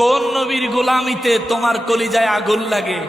কোন নবীর গোলামিতে তোমার কলিজায় আগুন লাগে?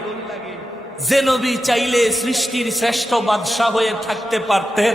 যে নবী চাইলে সৃষ্টির শ্রেষ্ঠ বাদশাহ হয়ে থাকতে পারতেন।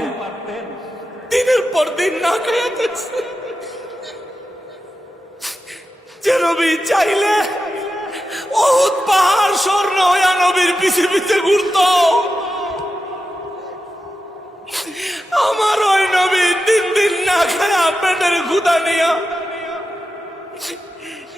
দিনের পর দিন না যে নবী চাইলে বহুত পাহাড়, স্বর্ণ নবীর পিছে পিছে ঘুরত। আমার ওই নবী দিন দিন না খায়া পেটের গুদা নিয়া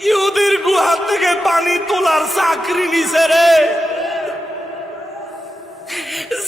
ইহুদির গুহা থেকে পানি তোলার চাকরি নিছে রে।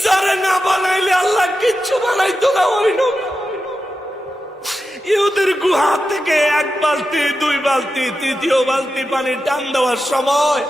যারে না বানাইলে আল্লাহ কিচ্ছু বানাইতো না ওই ইহুদের গুহা থেকে এক বালতি, দুই বালতি, তৃতীয় বালতি পানি টান দেওয়ার সময়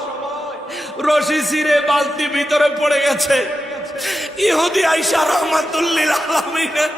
রশি সিরে বালতি ভিতরে পড়ে গেছে। ইহুদি আইসা রহমাতুল্লিল আলমিনের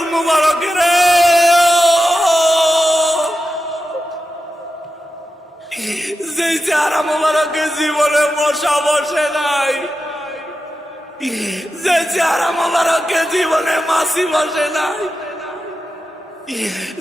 গাল মুবারক রে। যে চেহারা মুবারকের জীবনে মশা বসে নাই যে চেহারা মুবারকের জীবনে মাসি বসে নাই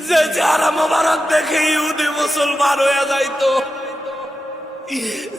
যে চেহারা মুবারক দেখে ইহুদি মুসলমান হয়ে যাইতো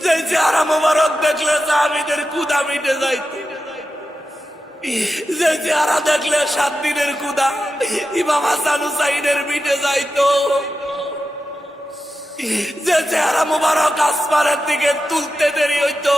যে চেহারা মুবারক দেখলে সাহাবিদের কুদা মিটে যাইতো। যে চেহারা দেখলে সাত দিনের কুদা, ইমাম হাসান হুসাইনের মিটে যাইতো। যে চেহারা মুবারক আসমানের দিকে তুলতে দেরি হইতো।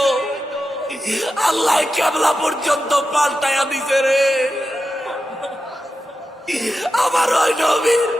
আল্লাহ কেবলা পর্যন্ত পাল্টায়া দিছে রে। আমার ওই নবীর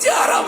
চেহারা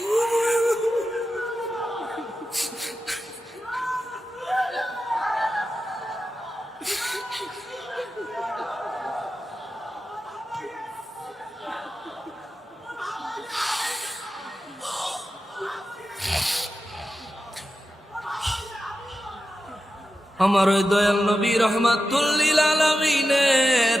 আমার ওই দয়াল নবী রহমাতুল্লিল আলমিনের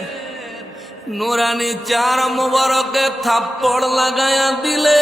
নুরানি চার মোবারকে থাপ্পড় লাগায়া দিলে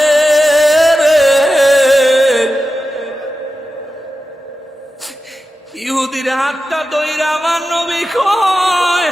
ইহুদির হাতটা দইরা আমার নবী কয়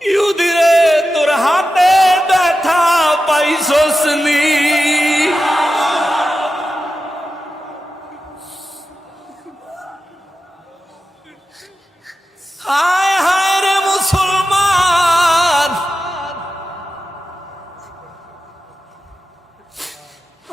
ইহুদিরে তোর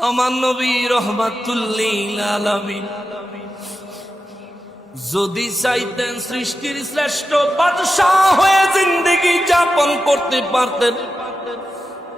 আমার নবী রহমাতুল্লিল যদি চাইতেন সৃষ্টির শ্রেষ্ঠ বাদশাহ হয়ে জিন্দগি যাপন করতে পারতেন,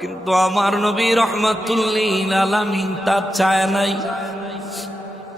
কিন্তু আমার নবী রহমাতুল্লিল আলামিন তার চায় নাই।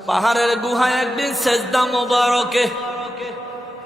পাহাড়ের গুহায় একদিন সেজদা মোবারকে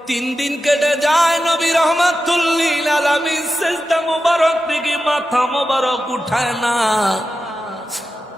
তিন দিন কেটে যায় নবী রহমাতুল্লিল আলামিন। সেজদা মোবারক থেকে মাথা মোবারক উঠায় না।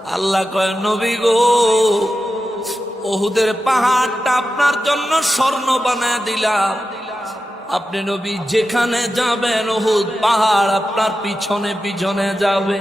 আল্লাহ কয়, নবী গো, ওহুদের পাহাড়টা আপনার জন্য স্বর্ণ বানায় দিলাম। আপনি নবী, যেখানে যাবেন ওহুদ পাহাড় আপনার পিছনে পিছনে যাবে।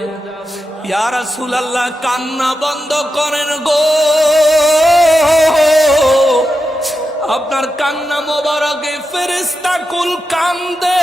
ইয়ারা সুলাল্লাহ কান্না বন্ধ করেন গো। আপনার কান্না মোবারকে ফেরেস্তা কুল কান্দে।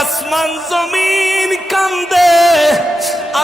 আসমান জমিন কান্দে,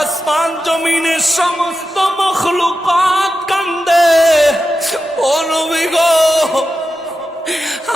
আসমান জমিনের সমস্ত মখলুকাত কান্দে। ও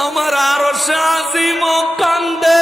আমার আরও সাজিম কান্দে।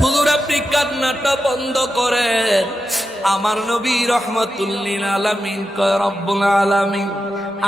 হুজুর, আপনি কান্নাটা বন্ধ করেন। আমার নবী রহমতুল্লিন আলামিন রব্বুল আলামিন,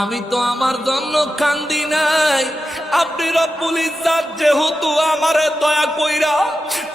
আমি তো আমার জন্য কান্দি নাই। আপনি রব্বুল ইজাদ যেহেতু আমার দয়া কইরা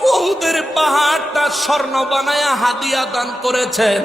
উহুদের পাহাড়টা স্বর্ণ বানায়া হাদিয়া দান করেছেন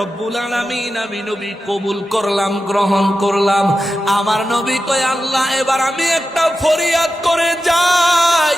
রব্বুল আলামিন, আমি নবী কবুল করলাম, গ্রহণ করলাম। আমার নবী কয়, আল্লাহ, এবার আমি একটা ফরিয়াদ করে যাই।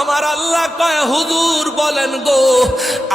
আমার আল্লাহ কয়, হুজুর, বলেন গো।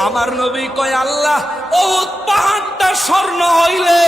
আমার নবী কয়, আল্লাহ ও পাহাড়টা স্বর্ণ হইলে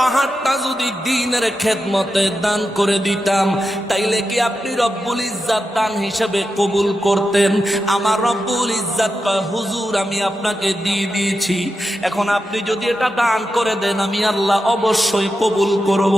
পাহাড়টা যদি দিনের খেদমতে দান করে দিতাম, তাইলে কি আপনি রব্বুল ইজ্জাত দান হিসেবে কবুল করতেন? আমার রব্বুল ইজ্জাত হুজুর, আমি আপনাকে দিয়ে দিয়েছি। এখন আপনি যদি এটা দান করে দেন, আমি আল্লাহ অবশ্যই কবুল করব।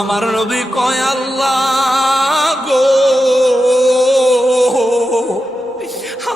আমার নবী কয়, আল্লাহ গো,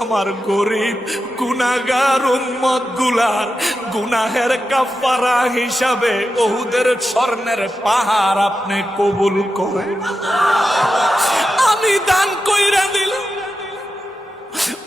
আমার গরিব গুনাগার উম্মতগুলার গুনাহের কাফারা হিসাবে ওহুদের স্বর্ণের পাহাড় আপনি কবুল করেন। আমি দান কইরা দিলাম।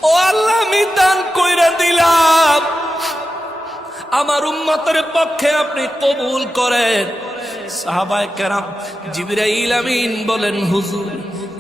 ও আল্লাহ, আমি দান কইরা দিলাম। আমার উম্মতের পক্ষে আপনি কবুল করেন। সাহাবায় কেরাম জিবরাইল আমিন বলেন, হুজুর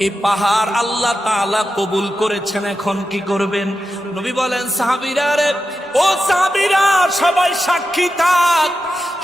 এই পাহাড় আল্লাহ তাআলা কবুল করেছেন, এখন কি করবেন? নবী বলেন, সাহাবীরা রে, ও সাহাবীরা, সবাই সাক্ষী থাক।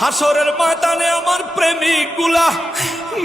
হাসরের ময়দানে আমার প্রেমিকগুলা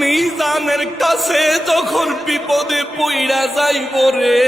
মিজানের কাছে যখন বিপদে পইড়া যাইব রে,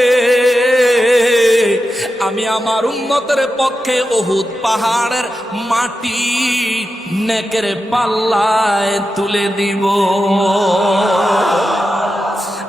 আমি আমার উন্নতের পক্ষে ওহুদ পাহাড়ের মাটি নেকের পাল্লায় তুলে দিব।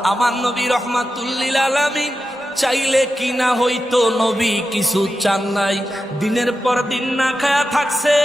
আমার নবী রহমাতুল্লিল আলামিন চাইলে কি না হইতো নবী, কিছু চান নাই। দিনের পর দিন না খায়া থাকছে।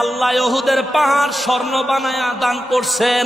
আল্লাহ ওহুদের পাহাড় স্বর্ণ বানায়া দান করছেন।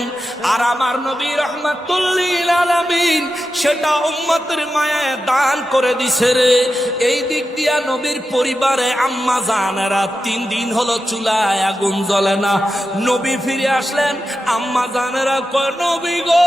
আর আমার নবী রহমাতুল্লিল আলামিন সেটা উম্মতের মায়ায় দান করে দিছে রে। এই দিক দিয়া নবীর পরিবারে আম্মা জানেরা তিন দিন হলো চুলায় আগুন জ্বলে না। নবী ফিরে আসলেন, আম্মা জানেরা কয়, নবী গো,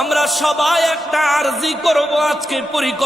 আমরা সবাই একটা আরজি করব আজকে পরিকল্পনা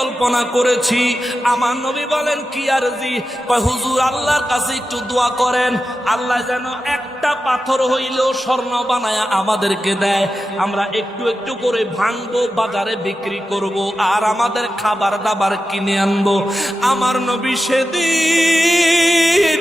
করেছি। আমার নবী বলেন, কি আরজি কয়, হুজুর, আল্লাহর কাছে একটু দোয়া করেন। আল্লাহ যেন একটা পাথর হইলেও স্বর্ণ বানায়া আমাদেরকে দেয়। আমরা একটু একটু করে ভাঙবো, বাজারে বিক্রি করব, আর আমাদের খাবার দাবার কিনে আনব। আমার নবী সেদিন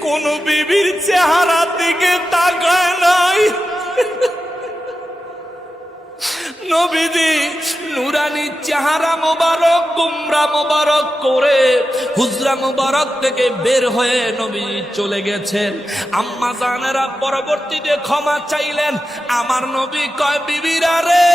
কোন বিবির চেহারা দিকে তাকায় নাই। নবীজি, নুরানি চেহারা মোবারক গুমরা মোবারক করে হুজরা মোবারক থেকে বের হয়ে নবী চলে গেছেন। আম্মা জানেরা পরবর্তীতে ক্ষমা চাইলেন, আমার নবী কয়, বিবিরা রে,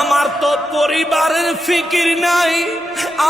আমার তো পরিবারের ফিকির নাই,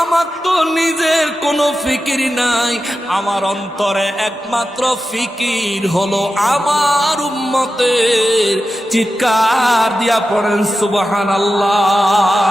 আমার তো নিজের কোনো ফিকির নাই, আমার অন্তরে একমাত্র ফিকির হলো আমার উম্মতের চিৎকার। দিয়া পড়েন সুবহান আল্লাহ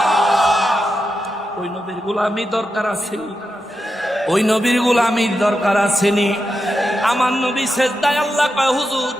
ওই নবীর গুলামি দরকার আছে। ওই নবীর গুলামির দরকার আসেনি আমার নবী শেষদায় আল্লাহ কয় হুজুর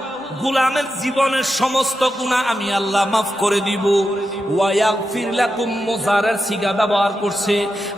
গুলামের জীবনের সমস্ত গুণা আমি আল্লাহ মাফ করে দিব। মুজারের সিগা ব্যবহার করছে।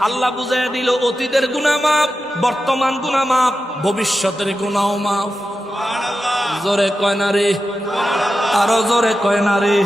আল্লাহ বুঝাই দিল অতীতের গুনাহ মাফ বর্তমান গুনাহ মাফ ভবিষ্যতের গুনাও মাফ। জোরে কয় না রে। আরও জোরে কয় না রে।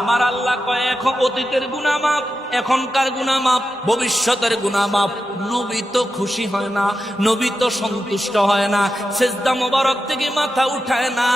আমার আল্লাহ কয়, এখন অতীতের গুনামাপ এখনকার গুনামাপ ভবিষ্যতের গুনামাপ নবী তো খুশি হয় না, নবী তো সন্তুষ্ট হয় না, সেজদা মোবারক থেকে মাথা উঠায় না।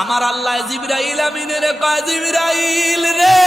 আমার আল্লাহ জিবরাইল আমিনের কয়, জিবরাইল রে,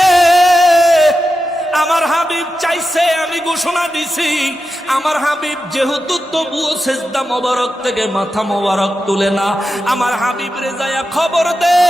আমার হাবিব চাইছে, আমি ঘোষণা দিছি, আমার হাবিব যেহেতু তবুও সেজদা মোবারক থেকে মাথা মোবারক তুলে না। আমার হাবিব রে যায়া খবর দে।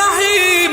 রাহিম।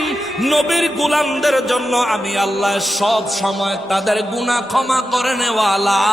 নবীর গুলামদের জন্য আমি আল্লাহ সব সময় তাদের গুনাহ ক্ষমা করে নেওয়ালা,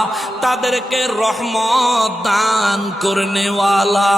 তাদেরকে রহমত দান করে নেওয়ালা।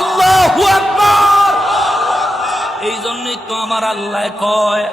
আল্লাহু এই জন্যই তো আমার আল্লাহ কয়